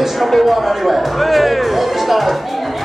Kiss number one anyway. Hey. Take the start.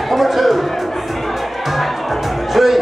Number two. Three.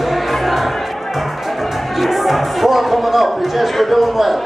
Four coming up. It's just we're doing well.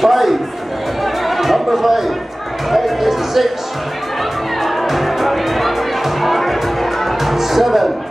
Five. Number five. Eight is six. Seven.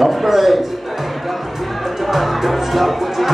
Number eight.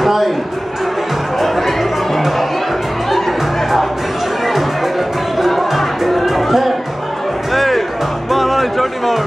Nine. Ten. Hey, come on, only 30 more.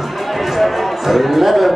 Eleven.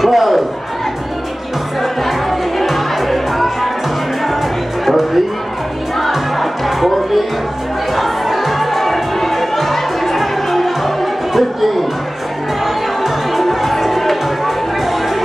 Twelve. Thirteen. Fourteen. Fifteen.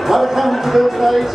A to do tonight?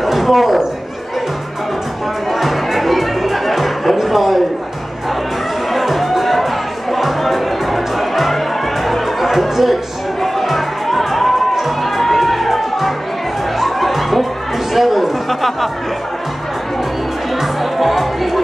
Twenty-four. Twenty-five. Twenty-six. Twenty-seven.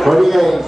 Twenty-eight.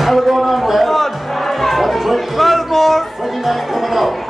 How we going on, Come on, 28. 12 more. 29 coming up.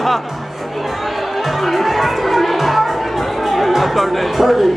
29. That's 30. 30.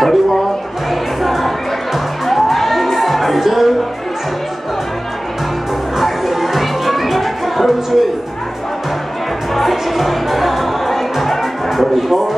31. 32. 33. 34.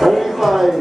35.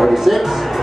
36.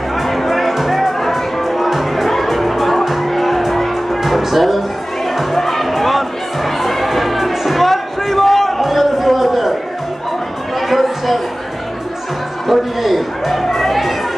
38.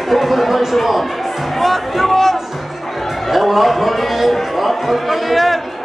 Go for the place you want. Come on, two more. Yeah, we're on 28. We're on 28. 38.